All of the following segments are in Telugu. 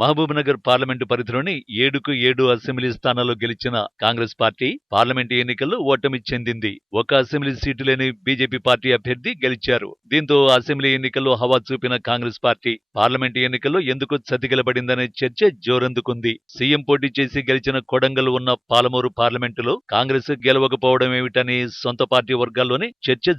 మహబూబ్నగర్ పార్లమెంటు పరిధిలోని ఏడుకు ఏడు అసెంబ్లీ స్థానాల్లో గెలిచిన కాంగ్రెస్ పార్టీ పార్లమెంటు ఎన్నికల్లో ఓటమి చెందింది. ఒక అసెంబ్లీ సీటు లేని బీజేపీ పార్టీ అభ్యర్థి గెలిచారు. దీంతో అసెంబ్లీ ఎన్నికల్లో హవా చూపిన కాంగ్రెస్ పార్టీ పార్లమెంటు ఎన్నికల్లో ఎందుకు చతికిలబడిందనే చర్చ జోరందుకుంది. సీఎం పోటీ చేసి గెలిచిన కొడంగల్ ఉన్న పాలమూరు పార్లమెంటులో కాంగ్రెస్ గెలవకపోవడం ఏమిటని సొంత పార్టీ వర్గాల్లోనే చర్చ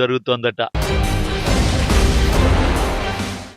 జరుగుతోందట.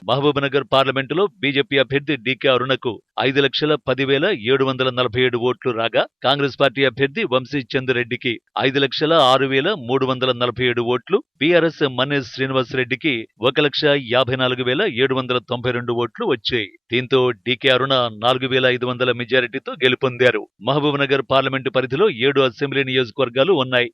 మహబూబ్ నగర్ పార్లమెంటులో బీజేపీ అభ్యర్థి డీకే అరుణకు ఐదు లక్షల పదివేల ఏడు వందల నలభై ఏడు ఓట్లు రాగా కాంగ్రెస్ పార్టీ అభ్యర్థి వంశీ చంద్రెడ్డికి ఐదు లక్షల ఆరు వేల మూడు వందల నలభై ఏడు ఓట్లు బీఆర్ఎస్ మనేష్ శ్రీనివాస్ రెడ్డికి ఒక లక్ష యాభై నాలుగు వేల ఏడు వందల తొంభై రెండు ఓట్లు వచ్చాయి. దీంతో డీకే అరుణ నాలుగు వేల ఐదు వందల మెజారిటీతో గెలుపొందారు. మహబూబ్నగర్ పార్లమెంటు పరిధిలో ఏడు అసెంబ్లీ నియోజకవర్గాలు ఉన్నాయి.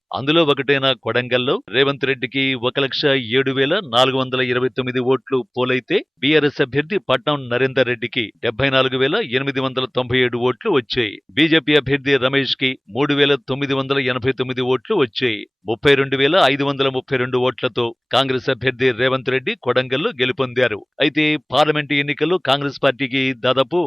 అందులో ఒకటైన కొడంగల్లో రేవంత్ రెడ్డికి ఒక లక్ష ఏడు వేల నాలుగు వందల ఇరవై తొమ్మిది ఓట్లు పోలైతే బీఆర్ఎస్ అభ్యర్థి పట్నం నరేందర్ రెడ్డికి డెబ్బై నాలుగు వేల ఎనిమిది వందల తొంభై ఏడు ఓట్లు వచ్చాయి. బీజేపీ అభ్యర్థి రమేష్కి మూడు వేల తొమ్మిది వందల ఎనభై తొమ్మిది ఓట్లు వచ్చాయి. ముప్పై రెండు వేల ఐదు వందల ముప్పై రెండు ఓట్లతో కాంగ్రెస్ అభ్యర్థి రేవంత్ రెడ్డి కొడంగల్లో గెలుపొందారు. అయితే పార్లమెంటు ఎన్నికల్లో కాంగ్రెస్ పార్టీకి దాదాపు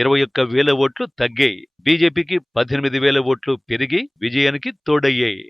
ఇరవై ఒక్క వేల ఓట్లు తగ్గాయి. బీజేపీకి పద్దెనిమిది వేల ఓట్లు పెరిగి విజయానికి తోడయ్యాయి.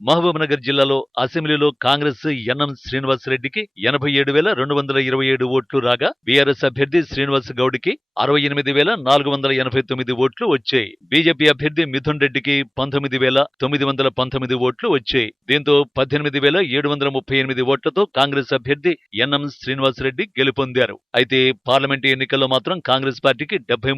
మహబూబ్ నగర్ జిల్లాలో అసెంబ్లీలో కాంగ్రెస్ ఎన్ఎం శ్రీనివాస్ రెడ్డికి ఎనభై ఏడు వేల రెండు వందల ఇరవై ఏడు ఓట్లు రాగా బీఆర్ఎస్ అభ్యర్థి శ్రీనివాస్ గౌడ్కి అరవై ఎనిమిది వేల నాలుగు వందల ఎనభై తొమ్మిది ఓట్లు వచ్చాయి. బీజేపీ అభ్యర్థి మిథున్ రెడ్డికి పంతొమ్మిది వేల తొమ్మిది వందల పంతొమ్మిది ఓట్లు వచ్చాయి. దీంతో పద్దెనిమిది వేల ఏడు వందల ముప్పై ఎనిమిది ఓట్లతో కాంగ్రెస్ అభ్యర్థి ఎన్ఎం శ్రీనివాస్ రెడ్డి గెలుపొందారు. అయితే పార్లమెంటు ఎన్నికల్లో మాత్రం కాంగ్రెస్ పార్టీకి డెబ్బై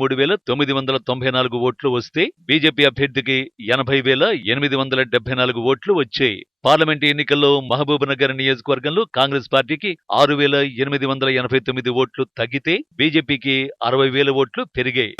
మూడు వేల తొమ్మిది వందల తొంభై నాలుగు ఓట్లు వస్తే బీజేపీ అభ్యర్థికి ఎనభై వేల ఎనిమిది వందల డెబ్బై నాలుగు ఓట్లు వచ్చాయి. పార్లమెంటు ఎన్నికల్లో మహబూబ్ నగర్ నియోజకవర్గంలో కాంగ్రెస్ పార్టీకి ఆరు వేల ఎనిమిది వందల ఎనభై తొమ్మిది ఓట్లు తగ్గితే బీజేపీకి అరవై వేల ఓట్లు పెరిగాయి.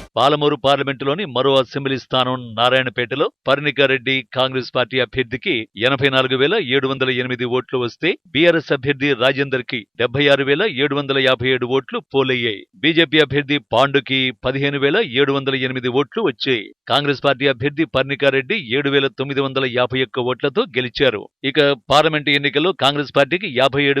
పాలమూరు పార్లమెంటులోని మరో అసెంబ్లీ స్థానం నారాయణపేటలో పర్ణికారెడ్డి కాంగ్రెస్ పార్టీ అభ్యర్థికి ఎనభై నాలుగు వేల ఏడు వందల ఎనిమిది ఓట్లు వస్తే బీఆర్ఎస్ అభ్యర్థి రాజేందర్కి డెబ్బై ఆరు వేల ఏడు వందల యాభై ఏడు ఓట్లు పోలయ్యాయి. బీజేపీ అభ్యర్థి పాండుకి పదిహేను వేల ఏడు వందల ఎనిమిది ఓట్లు వచ్చాయి. కాంగ్రెస్ పార్టీ అభ్యర్థి పర్ణికారెడ్డి ఏడు వేల తొమ్మిది వందల యాభై ఒక్క ఓట్లతో గెలిచారు. ఇక పార్లమెంటు ఎన్నికల్లో కాంగ్రెస్ పార్టీకి యాభై ఏడు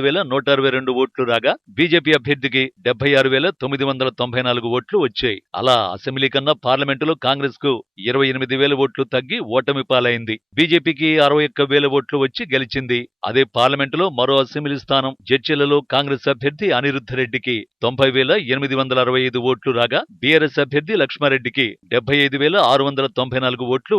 వేల నూట అరవై రెండు ఓట్లు రాగా బీజేపీ అభ్యర్థికి డెబ్బై ఆరు వేల తొమ్మిది వందల తొంభై నాలుగు ఓట్లు వచ్చాయి. అలా అసెంబ్లీ కన్నా పార్లమెంటులో కాంగ్రెస్కు ఇరవై ఎనిమిది వేల ఓట్లు తగ్గి ఓటమి పాలైంది. బీజేపీకి అరవై ఒక్క వేల ఓట్లు వచ్చి గెలిచింది. అదే పార్లమెంటులో మరో అసెంబ్లీ స్థానం జడ్చీలలో కాంగ్రెస్ అభ్యర్థి అనిరుద్ధ రెడ్డికి తొంభై వేల ఎనిమిది వందల అరవై ఐదు ఓట్లు రాగా బీఆర్ఎస్ అభ్యర్థి లక్ష్మారెడ్డికి డెబ్బై ఐదు వేల ఆరు వందల తొంభై నాలుగు ఓట్లు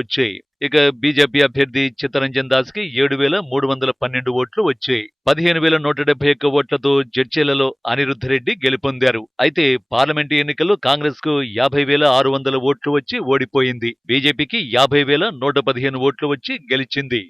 వచ్చాయి. ఇక బీజేపీ అభ్యర్థి చిత్తరంజన్ దాస్కి ఏడు వేల మూడు వందల పన్నెండు ఓట్లు వచ్చాయి. పదిహేను వేల నూట డెబ్బై ఒక్క ఓట్లతో జడ్చీలలో అనిరుద్ధ రెడ్డి గెలుపొందారు. అయితే పార్లమెంటు ఎన్నికల్లో కాంగ్రెస్కు యాభై వేల ఆరు వందల ఓట్లు వచ్చి ఓడిపోయింది. బీజేపీకి యాభై వేల నూట పదిహేను ఓట్లు వచ్చి గెలిచింది.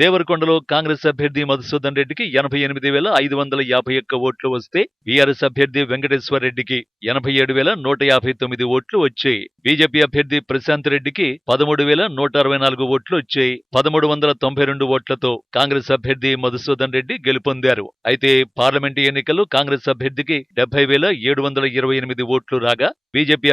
దేవరకొండలో కాంగ్రెస్ అభ్యర్థి మధుసూదన్ రెడ్డికి ఎనభై ఎనిమిది వేల ఐదు వందల యాభై ఒక్క ఓట్లు వస్తే బీఆర్ఎస్ అభ్యర్థి వెంకటేశ్వర రెడ్డికి ఎనభై ఏడు వేల నూట యాభై తొమ్మిది ఓట్లు వచ్చాయి. బీజేపీ అభ్యర్థి ప్రశాంత్ రెడ్డికి పదమూడు వేల నూట అరవై నాలుగు ఓట్లు వచ్చాయి. పదమూడు వందల తొంభై రెండు ఓట్లతో కాంగ్రెస్ అభ్యర్థి మధుసూదన్ రెడ్డి గెలుపొందారు. అయితే పార్లమెంటు ఎన్నికల్లో కాంగ్రెస్ అభ్యర్థికి డెబ్బై వేల ఏడు వందల ఇరవై ఎనిమిది ఓట్లు రాగా బీజేపీ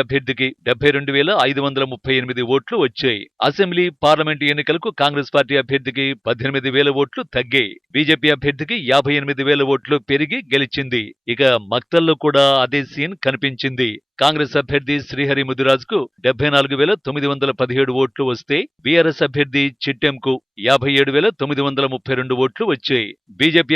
అభ్యర్థికి డెబ్బై రెండు వేల ఐదు వందల ముప్పై ఎనిమిది ఓట్లు వచ్చాయి. అసెంబ్లీ పార్లమెంటు ఎన్నికలకు కాంగ్రెస్ పార్టీ అభ్యర్థికి పద్దెనిమిది వేల ఓట్లు తగ్గాయి బీజేపీ అభ్యర్థికి యాభై ఎనిమిది వేల ఓట్లు పెరిగి గెలిచింది. ఇక మక్తల్లో కూడా అదే సీన్ కనిపించింది. కాంగ్రెస్ అభ్యర్థి శ్రీహరి ముదిరాజుకు డెబ్బై నాలుగు వేల తొమ్మిది వందల పదిహేడు ఓట్లు వస్తే బీఆర్ఎస్ అభ్యర్థి చిట్టెంకు యాభై ఏడు వేల తొమ్మిది వందల ముప్పై రెండు ఓట్లు వచ్చాయి. బీజేపీ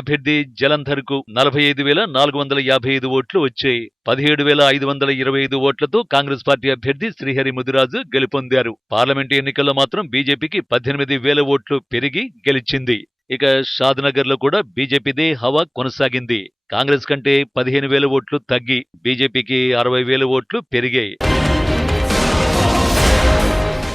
అభ్యర్థి జలంధర్కు నలభై ఐదు వేల నాలుగు వందల యాభై ఐదు ఓట్లు వచ్చాయి. పదిహేడు వేల ఐదు వందల ఇరవై ఐదు ఓట్లతో కాంగ్రెస్ పార్టీ అభ్యర్థి శ్రీహరి ముదిరాజు గెలుపొందారు. పార్లమెంటు ఎన్నికల్లో మాత్రం బీజేపీకి పద్దెనిమిది వేల ఓట్లు పెరిగి గెలిచింది. ఇక షాద్నగర్లో కూడా బీజేపీదే హవా కొనసాగింది. కాంగ్రెస్ కంటే పదిహేను వేల ఓట్లు తగ్గి బీజేపీకి అరవై వేల ఓట్లు పెరిగాయి.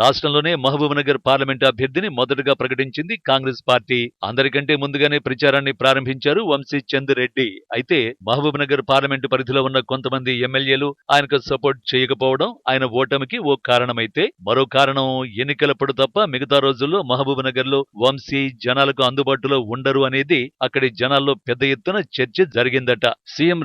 రాష్ట్రంలోనే మహబూబ్ నగర్ పార్లమెంటు అభ్యర్థిని మొదటగా ప్రకటించింది కాంగ్రెస్ పార్టీ. అందరికంటే ముందుగానే ప్రచారాన్ని ప్రారంభించారు వంశీ చంద్ రెడ్డి అయితే మహబూబ్ నగర్ పార్లమెంటు పరిధిలో ఉన్న కొంతమంది ఎమ్మెల్యేలు ఆయనకు సపోర్ట్ చేయకపోవడం ఆయన ఓటమికి ఓ కారణమైతే మరో కారణం ఎన్నికలప్పుడు తప్ప మిగతా రోజుల్లో మహబూబ్నగర్లో వంశీ జనాలకు అందుబాటులో ఉండరు అనేది అక్కడి జనాల్లో పెద్ద ఎత్తున చర్చ జరిగిందట. సీఎం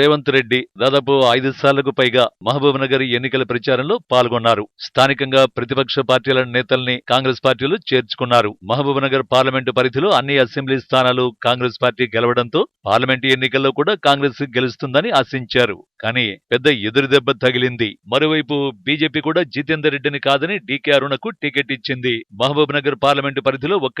రేవంత్ రెడ్డి దాదాపు ఐదు సార్లకు పైగా మహబూబ్ నగర్ ఎన్నికల ప్రచారంలో పాల్గొన్నారు. స్థానికంగా ప్రతిపక్ష పార్టీల నేతల్ని కాంగ్రెస్ పార్టీలు చేర్చుకున్నారు. మహబూబ్ నగర్ పార్లమెంటు పరిధిలో అన్ని అసెంబ్లీ స్థానాలు కాంగ్రెస్ పార్టీ గెలవడంతో పార్లమెంటు ఎన్నికల్లో కూడా కాంగ్రెస్ గెలుస్తుందని ఆశించారు. కానీ పెద్ద ఎదురు దెబ్బ తగిలింది. మరోవైపు బీజేపీ కూడా జితేందర్ రెడ్డిని కాదని డీకే అరుణకు టికెట్ ఇచ్చింది. మహబూబ్ నగర్ పార్లమెంటు పరిధిలో ఒక్క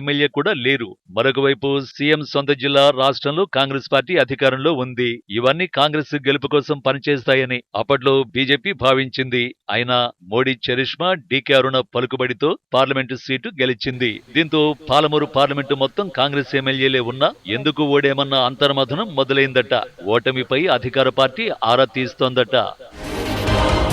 ఎమ్మెల్యే కూడా లేరు. మరొక వైపు సీఎం సొంత జిల్లా రాష్ట్రంలో కాంగ్రెస్ పార్టీ అధికారంలో ఉంది. ఇవన్నీ కాంగ్రెస్ గెలుపు కోసం పనిచేస్తాయని అప్పట్లో బీజేపీ భావించింది. అయినా మోడీ చరిష్మా డీకే అరుణ పలుకుబడితో పార్లమెంటు సీటు గెలిచింది. దీంతో పాలమూరు పార్లమెంటు మొత్తం కాంగ్రెస్ ఎమ్మెల్యేలే ఉన్నా ఎందుకు ఓడేమన్న అంతర్మథనం మొదలైందట. ఓటమిపై అధికార పార్టీ ఆరా తీస్తోందట.